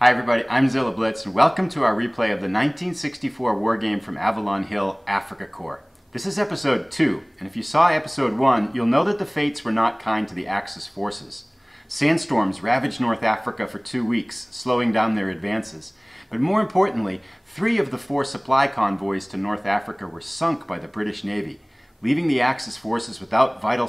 Hi everybody, I'm Zilla Blitz and welcome to our replay of the 1964 war game from Avalon Hill, Afrika Korps. This is episode 2, and if you saw episode 1, you'll know that the fates were not kind to the Axis forces. Sandstorms ravaged North Africa for two weeks, slowing down their advances. But more importantly, three of the four supply convoys to North Africa were sunk by the British Navy, leaving the Axis forces without vital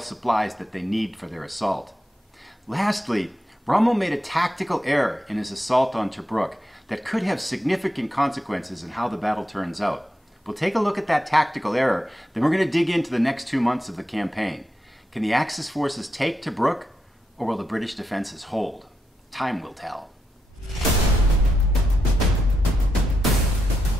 supplies that they need for their assault. Lastly, Rommel made a tactical error in his assault on Tobruk that could have significant consequences in how the battle turns out. We'll take a look at that tactical error, then we're going to dig into the next two months of the campaign. Can the Axis forces take Tobruk, or will the British defenses hold? Time will tell.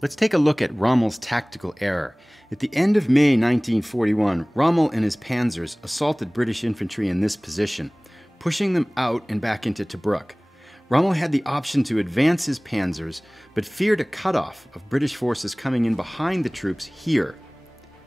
Let's take a look at Rommel's tactical error. At the end of May 1941, Rommel and his panzers assaulted British infantry in this position, pushing them out and back into Tobruk. Rommel had the option to advance his panzers, but feared a cutoff of British forces coming in behind the troops here.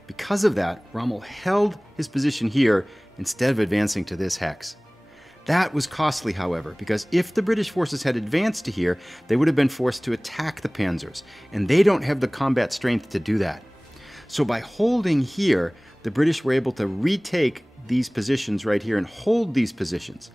Because of that, Rommel held his position here instead of advancing to this hex. That was costly, however, because if the British forces had advanced to here, they would have been forced to attack the panzers, and they don't have the combat strength to do that. So by holding here, the British were able to retake these positions right here and hold these positions.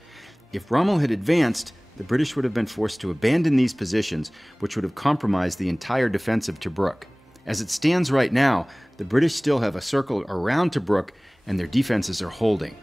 If Rommel had advanced, the British would have been forced to abandon these positions, which would have compromised the entire defense of Tobruk. As it stands right now, the British still have a circle around Tobruk, and their defenses are holding.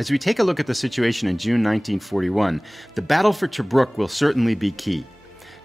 As we take a look at the situation in June 1941, the battle for Tobruk will certainly be key.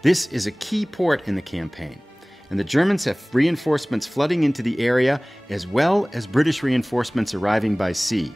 This is a key port in the campaign, and the Germans have reinforcements flooding into the area as well as British reinforcements arriving by sea.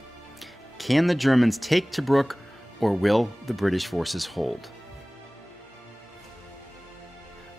Can the Germans take Tobruk or will the British forces hold?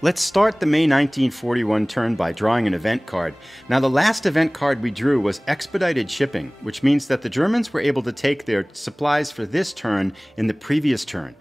Let's start the May 1941 turn by drawing an event card. Now the last event card we drew was expedited shipping, which means that the Germans were able to take their supplies for this turn in the previous turn.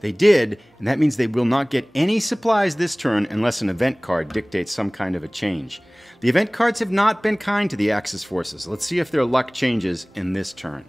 They did, and that means they will not get any supplies this turn unless an event card dictates some kind of a change. The event cards have not been kind to the Axis forces. Let's see if their luck changes in this turn.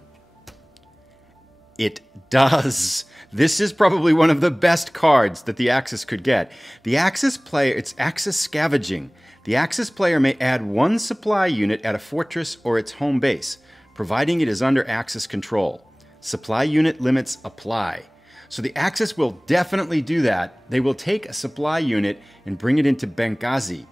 It does. This is probably one of the best cards that the Axis could get. The Axis player, it's Axis scavenging. The Axis player may add one supply unit at a fortress or its home base, providing it is under Axis control. Supply unit limits apply. So the Axis will definitely do that. They will take a supply unit and bring it into Benghazi.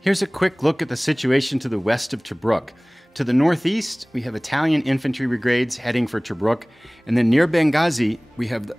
Here's a quick look at the situation to the west of Tobruk. To the northeast, we have Italian infantry brigades heading for Tobruk, and then near Benghazi, we have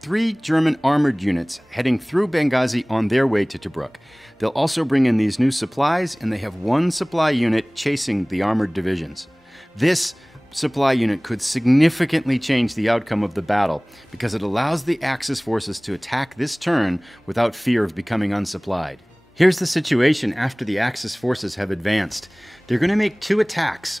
three German armored units heading through Benghazi on their way to Tobruk. They'll also bring in these new supplies, and they have one supply unit chasing the armored divisions. This supply unit could significantly change the outcome of the battle because it allows the Axis forces to attack this turn without fear of becoming unsupplied. Here's the situation after the Axis forces have advanced. They're going to make two attacks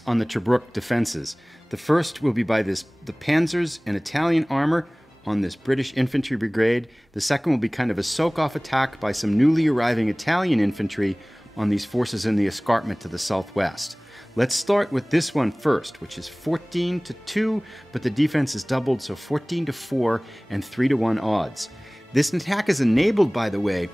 on the Tobruk defenses. The first will be by this, the Panzers and Italian armor on this British infantry brigade. The second will be kind of a soak-off attack by some newly arriving Italian infantry on these forces in the escarpment to the southwest. Let's start with this one first, which is 14 to 2, but the defense is doubled, so 14 to 4 and 3 to 1 odds. This attack is enabled, by the way,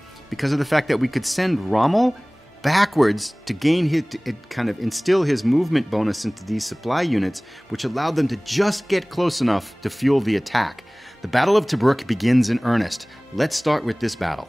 because of the fact that we could send Rommel backwards to gain his, to kind of instill his movement bonus into these supply units, which allowed them to just get close enough to fuel the attack. The Battle of Tobruk begins in earnest. Let's start with this battle.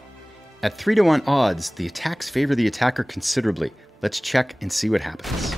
At 3 to 1 odds, the attacks favor the attacker considerably. Let's check and see what happens.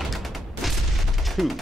2.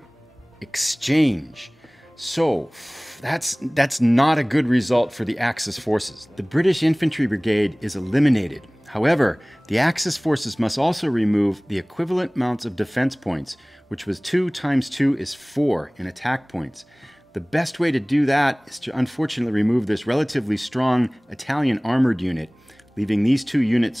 Exchange. So, that's, that's not a good result for the Axis forces. The British Infantry Brigade is eliminated. However, the Axis forces must also remove the equivalent amounts of defense points, which was 2 times 2 is 4 in attack points. The best way to do that is to unfortunately remove this relatively strong Italian armored unit, leaving these two units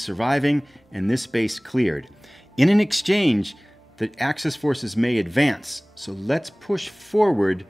surviving and this base cleared. In an exchange, the Axis forces may advance, so let's push forward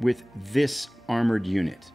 with this armored unit.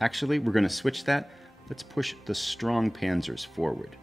Actually, we're going to switch that. Let's push the strong panzers forward.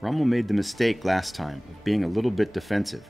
Rommel made the mistake last time of being a little bit defensive.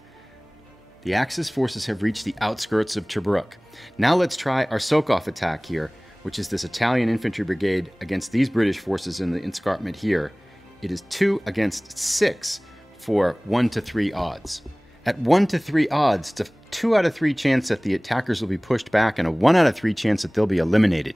The Axis forces have reached the outskirts of Tobruk. Now let's try our soak-off attack here, which is this Italian infantry brigade against these British forces in the escarpment here. It is 2 against 6 for 1 to 3 odds. At 1 to 3 odds, it's 2 out of 3 chance that the attackers will be pushed back and a 1 out of 3 chance that they'll be eliminated.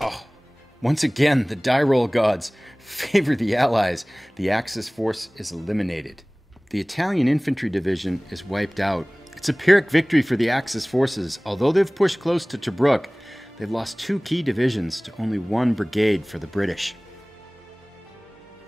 Oh, once again, the die roll gods favor the Allies. The Axis force is eliminated. The Italian infantry division is wiped out. It's a Pyrrhic victory for the Axis forces. Although they've pushed close to Tobruk, they've lost two key divisions to only one brigade for the British.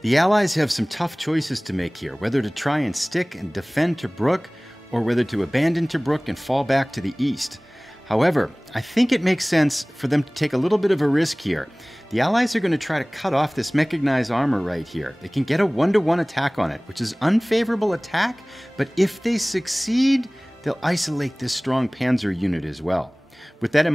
The Allies have some tough choices to make here whether to try and stick and defend Tobruk, or whether to abandon Tobruk and fall back to the east. However, I think it makes sense for them to take a little bit of a risk here. The Allies are going to try to cut off this mechanized armor right here. They can get a one to one attack on it, which is unfavorable attack, but if they succeed, they'll isolate this strong panzer unit as well. With that in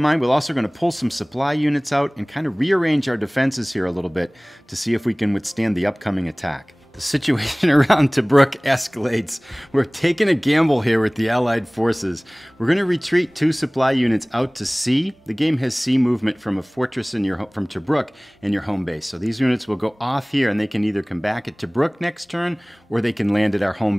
mind, we're also going to pull some supply units out and kind of rearrange our defenses here a little bit to see if we can withstand the upcoming attack. The situation around Tobruk escalates. We're taking a gamble here with the Allied forces. We're going to retreat two supply units out to sea. The game has sea movement from a fortress in your from Tobruk in your home base. So these units will go off here and they can either come back at Tobruk next turn or they can land at our home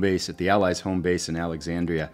base at the Allies' home base in Alexandria.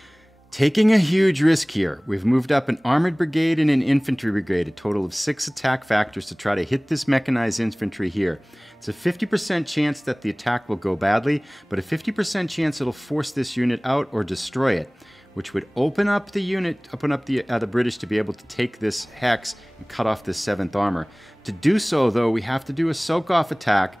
Taking a huge risk here, we've moved up an armored brigade and an infantry brigade, a total of six attack factors to try to hit this mechanized infantry here. It's a 50% chance that the attack will go badly, but a 50% chance it'll force this unit out or destroy it, which would open up the unit, open up the, uh, the British to be able to take this hex and cut off this 7th armor. To do so, though, we have to do a soak-off attack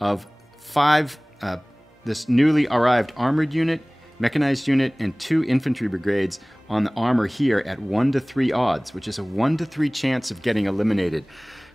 of five, uh, this newly arrived armored unit mechanized unit, and two infantry brigades on the armor here at 1 to 3 odds, which is a 1 to 3 chance of getting eliminated.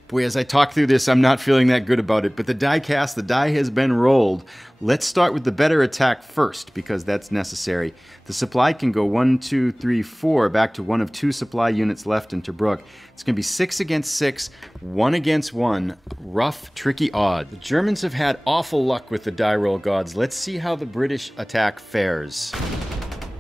Boy, as I talk through this, I'm not feeling that good about it, but the die cast, the die has been rolled. Let's start with the better attack first, because that's necessary. The supply can go one, two, three, four, back to one of two supply units left in Tobruk. It's going to be six against six, one against one. Rough, tricky odd. The Germans have had awful luck with the die roll gods. Let's see how the British attack fares.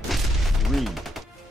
Three.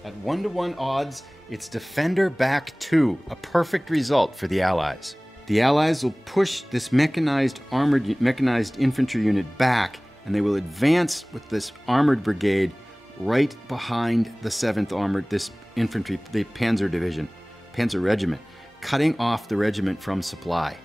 At one to one odds, it's Defender back 2, a perfect result for the Allies. The Allies will push this mechanized armored mechanized infantry unit back and they will advance with this armored brigade right behind the 7th armored this infantry the Panzer division, Panzer regiment, cutting off the regiment from supply.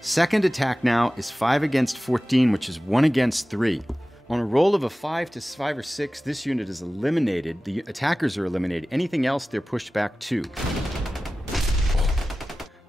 Second attack now is 5 against 14, which is 1 against 3. On a roll of a 5 to 5 or 6, this unit is eliminated. The attackers are eliminated. Anything else, they're pushed back to.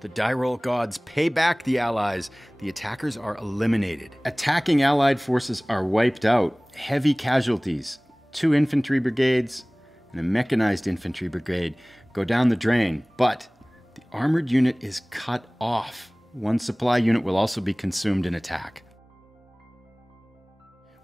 The die roll gods pay back the allies. The attackers are eliminated. Attacking allied forces are wiped out. Heavy casualties. Two infantry brigades and a mechanized infantry brigade go down the drain, but the armored unit is cut off. One supply unit will also be consumed in attack.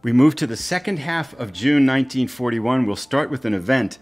We move to the second half of June 1941. We'll start with an event.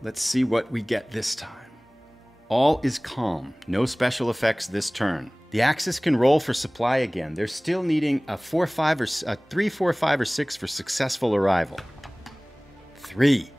Let's see what we get this time. All is calm, no special effects this turn. The Axis can roll for supply again. They're still needing a 4 5 or a 3 4 5 or 6 for successful arrival. 3.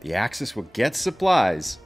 The Axis will get supplies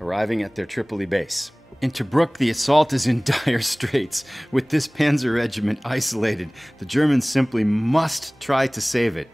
arriving at their Tripoli base. In Tobruk, the assault is in dire straits. With this panzer regiment isolated, the Germans simply must try to save it.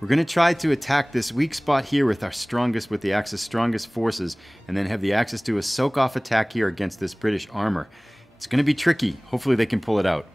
We're going to try to attack this weak spot here with our strongest, with the Axis strongest forces, and then have the Axis do a soak-off attack here against this British armor. It's going to be tricky. Hopefully they can pull it out.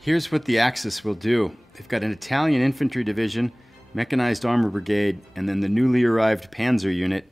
Here's what the Axis will do. They've got an Italian infantry division, mechanized armor brigade, and then the newly arrived panzer unit,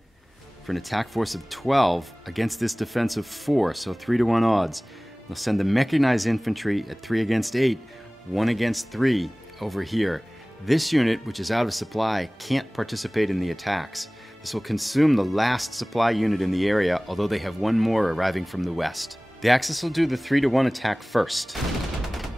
for an attack force of 12 against this defense of 4, so 3 to 1 odds. They'll send the mechanized infantry at 3 against 8, 1 against 3 over here. This unit, which is out of supply, can't participate in the attacks. This will consume the last supply unit in the area, although they have one more arriving from the west. The Axis will do the 3 to 1 attack first.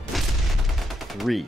3.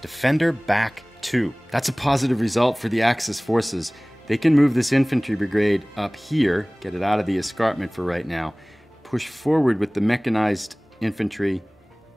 Defender back 2. That's a positive result for the Axis forces. They can move this infantry brigade up here, get it out of the escarpment for right now, push forward with the mechanized infantry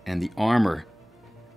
and the armor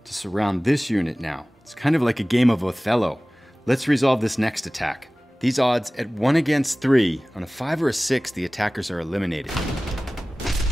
to surround this unit now. It's kind of like a game of Othello. Let's resolve this next attack. These odds at 1 against 3, on a 5 or a 6, the attackers are eliminated.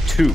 2.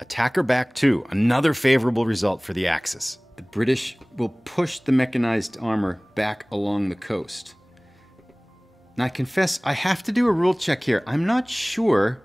Attacker back 2, another favorable result for the Axis. The British will push the mechanized armor back along the coast. Now, I confess I have to do a rule check here. I'm not sure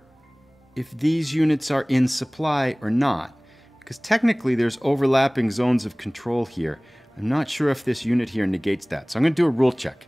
if these units are in supply or not, because technically there's overlapping zones of control here. I'm not sure if this unit here negates that, so I'm going to do a rule check.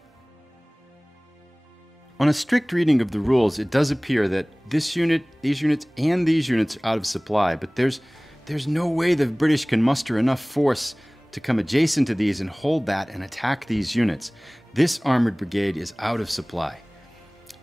On a strict reading of the rules, it does appear that this unit, these units, and these units are out of supply, but there's, there's no way the British can muster enough force to come adjacent to these and hold that and attack these units. This armored brigade is out of supply.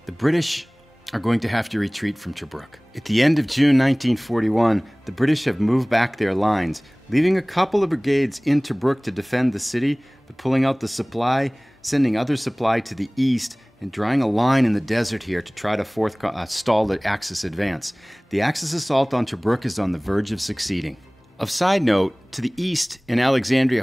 The British are going to have to retreat from Tobruk. At the end of June 1941, the British have moved back their lines, leaving a couple of brigades in Tobruk to defend the city, but pulling out the supply, sending other supply to the east, and drawing a line in the desert here to try to uh, stall the Axis advance. The Axis assault on Tobruk is on the verge of succeeding. Of side note, to the east in Alexandria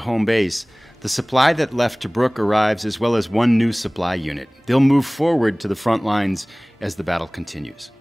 home base, the supply that left Tobruk arrives as well as one new supply unit. They'll move forward to the front lines as the battle continues.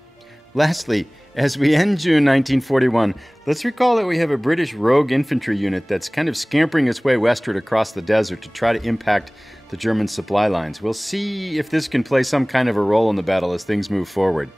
Lastly, as we end June 1941, let's recall that we have a British rogue infantry unit that's kind of scampering its way westward across the desert to try to impact the German supply lines. We'll see if this can play some kind of a role in the battle as things move forward.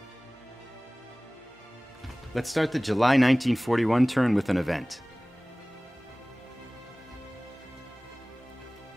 Let's start the July 1941 turn with an event.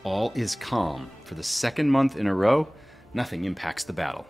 All is calm. For the second month in a row, nothing impacts the battle.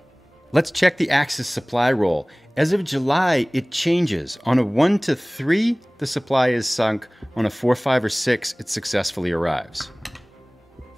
Let's check the Axis supply roll. As of July, it changes. On a 1 to 3, the supply is sunk. On a 4, 5, or 6, it successfully arrives.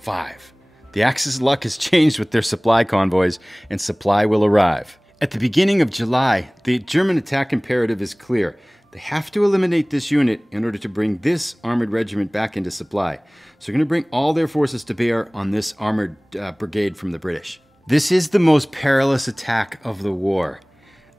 5. The Axis luck has changed with their supply convoys, and supply will arrive. At the beginning of July, the German attack imperative is clear. They have to eliminate this unit in order to bring this armored regiment back into supply. So they're going to bring all their forces to bear on this armored uh, brigade from the British. This is the most perilous attack of the war.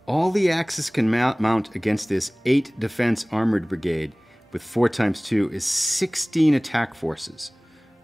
All the Axis can mount against this 8 defense armored brigade with 4 times 2 is 16 attack forces.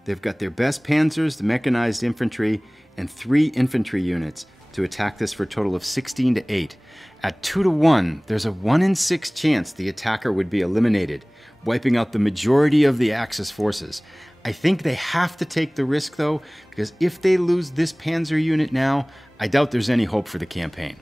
They've got their best panzers, the mechanized infantry, and 3 infantry units to attack this for a total of 16 to 8. At 2 to 1, there's a 1 in 6 chance the attacker would be eliminated, wiping out the majority of the Axis forces. I think they have to take the risk though, because if they lose this Panzer unit now, I doubt there's any hope for the campaign.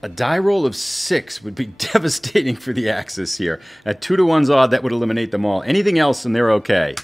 A die roll of six would be devastating for the Axis here. At two to one's odd, that would eliminate them all. Anything else, and they're okay.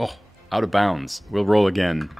Oh, out of bounds. We'll roll again.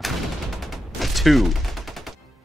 Two.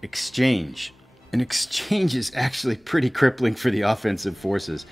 Exchange. An exchange is actually pretty crippling for the offensive forces.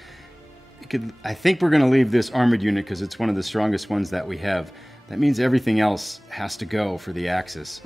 Could, I think we're going to leave this armored unit because it's one of the strongest ones that we have. That means everything else has to go for the Axis.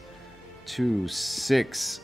Two, six,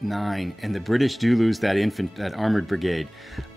nine, and the British do lose that infant, that armored brigade.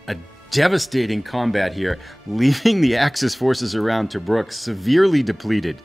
A devastating combat here, leaving the Axis forces around Tobruk severely depleted.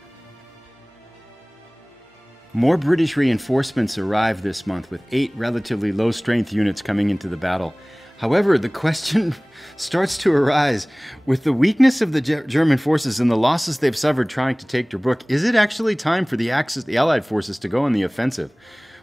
More British reinforcements arrived this month, with eight relatively low strength units coming into the battle. However, the question starts to arise with the weakness of the German forces and the losses they've suffered trying to take Tobruk. Is it actually time for the Axis, the Allied forces, to go on the offensive?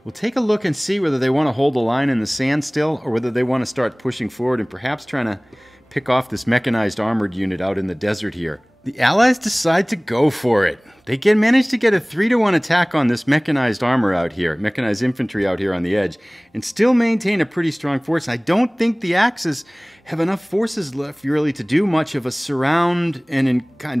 We'll take a look and see whether they want to hold the line in the sand still, or whether they want to start pushing forward and perhaps trying to pick off this mechanized armored unit out in the desert here. The Allies decide to go for it. They can manage to get a 3 to 1 attack on this mechanized armor out here, mechanized infantry out here on the edge, and still maintain a pretty strong force. I don't think the Axis have enough forces left really to do much of a surround and in kind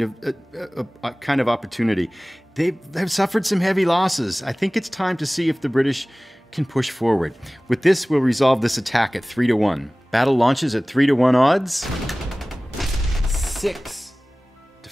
of a, a, a kind of opportunity. They've, they've suffered some heavy losses. I think it's time to see if the British can push forward. With this, we'll resolve this attack at 3 to 1. Battle launches at 3 to 1 odds. 6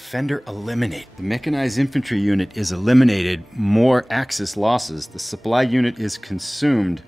Defender eliminate. The mechanized infantry unit is eliminated. More Axis losses. The supply unit is consumed.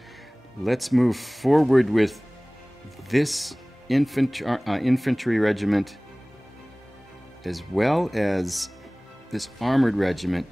Let's move forward with this infantry, uh, infantry regiment as well as this armored regiment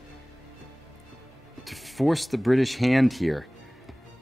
to force the British hand here.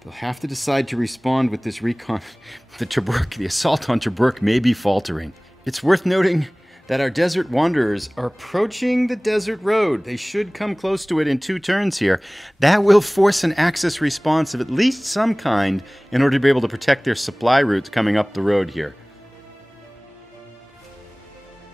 They'll have to decide to respond with this recon. The Tobruk, the assault on Tobruk may be faltering. It's worth noting that our desert wanderers are approaching the desert road. They should come close to it in two turns here. That will force an Axis response of at least some kind in order to be able to protect their supply routes coming up the road here.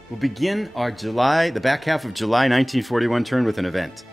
We'll begin our July, the back half of July 1941 turn with an event.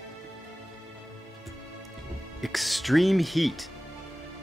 Extreme heat.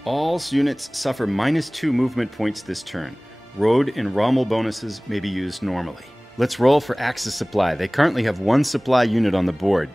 All units suffer minus two movement points this turn. Road and Rommel bonuses may be used normally. Let's roll for Axis Supply. They currently have one supply unit on the board.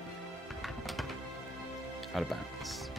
Out of bounds.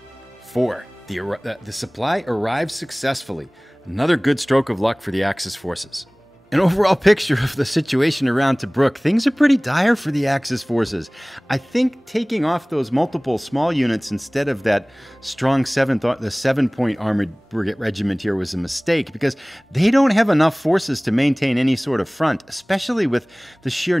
Four. The, the supply arrives successfully. Another good stroke of luck for the Axis forces an overall picture of the situation around Tobruk, things are pretty dire for the Axis forces. I think taking off those multiple small units instead of that strong seventh, uh, the seven-point armored regiment here was a mistake because they don't have enough forces to maintain any sort of front, especially with the sheer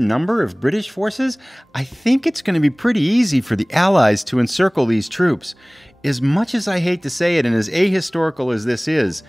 number of British forces. I think it's going to be pretty easy for the Allies to encircle these troops. As much as I hate to say it, and as ahistorical as this is,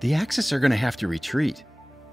the Axis are going to have to retreat.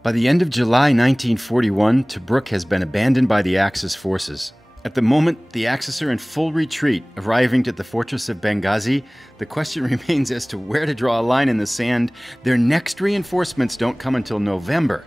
By the end of July 1941, Tobruk has been abandoned by the Axis forces. At the moment, the Axis are in full retreat, arriving at the fortress of Benghazi. The question remains as to where to draw a line in the sand. Their next reinforcements don't come until November,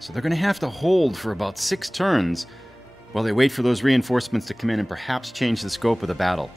so they're going to have to hold for about six turns while they wait for those reinforcements to come in and perhaps change the scope of the battle.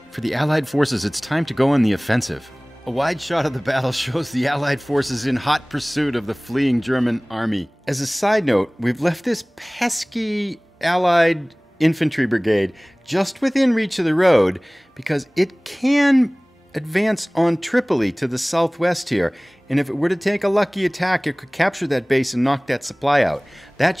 For the Allied forces, it's time to go on the offensive. A wide shot of the battle shows the Allied forces in hot pursuit of the fleeing German army. As a side note, we've left this pesky Allied infantry brigade just within reach of the road because it can advance on Tripoli to the southwest here. And if it were to take a lucky attack, it could capture that base and knock that supply out. That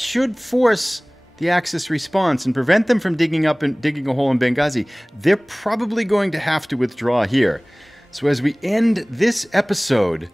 should force the Axis response and prevent them from digging up and digging a hole in Benghazi. They're probably going to have to withdraw here. So, as we end this episode,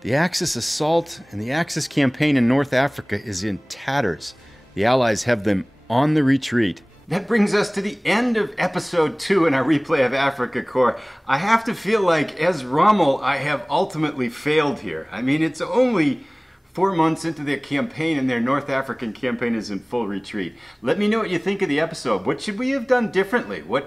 the Axis assault and the Axis campaign in North Africa is in tatters. The Allies have them on the retreat. That brings us to the end of episode two in our replay of Afrika Korps. I have to feel like, as Rommel, I have ultimately failed here. I mean, it's only Four months into their campaign and their North African campaign is in full retreat. Let me know what you think of the episode. What should we have done differently? What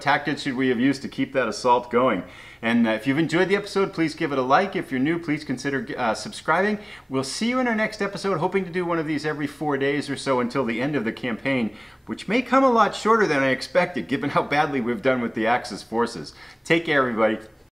tactics should we have used to keep that assault going? And uh, if you've enjoyed the episode, please give it a like. If you're new, please consider uh, subscribing. We'll see you in our next episode, hoping to do one of these every four days or so until the end of the campaign, which may come a lot shorter than I expected, given how badly we've done with the Axis forces. Take care, everybody.